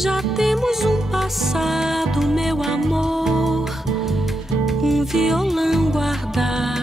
Já temos um passado, meu amor, um violão guardado.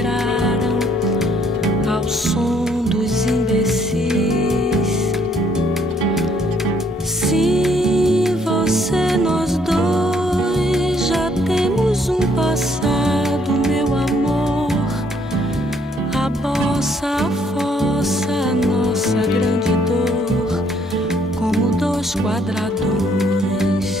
seus.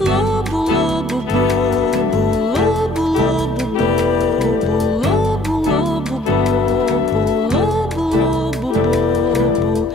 Lobo, lobo, bobo, lobo, lobo, bobo, lobo, lobo, bobo, lobo, lobo, bobo.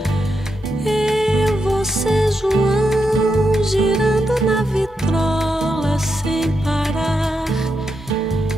Eu, você, João, girando na vitrola sem parar.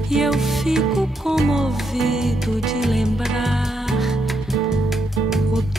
E eu fico comovido de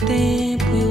tempo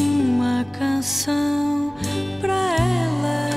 uma canção pra ela,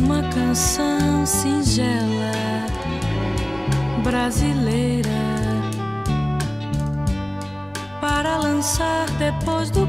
uma canção singela brasileira. Para lançar depois do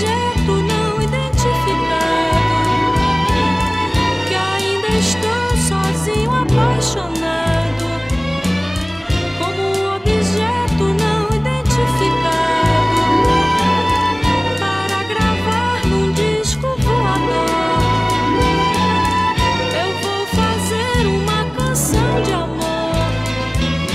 je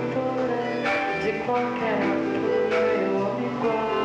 canto lei, di me guardo.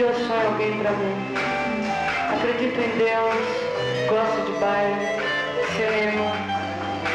Eu sonho alguém pra mim. Acredito em Deus, gosto de baile, cinema,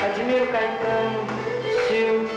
admiro Caetano, Gil,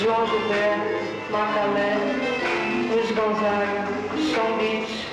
João Gilberto, Macalé, Luiz Gonzaga, Som Beach,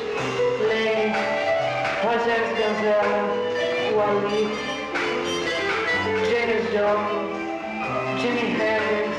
Lenny, Rogério Ganzella, Wally, James Joplin, Jimi Hendrix,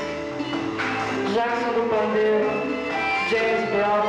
Jackson do Pandeiro, James Brown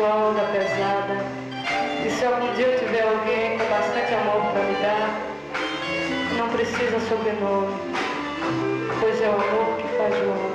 e o pessoal da pesada. E se algum dia eu tiver alguém com bastante amor para me dar, não precisa sobrenome, pois é o amor que faz o homem.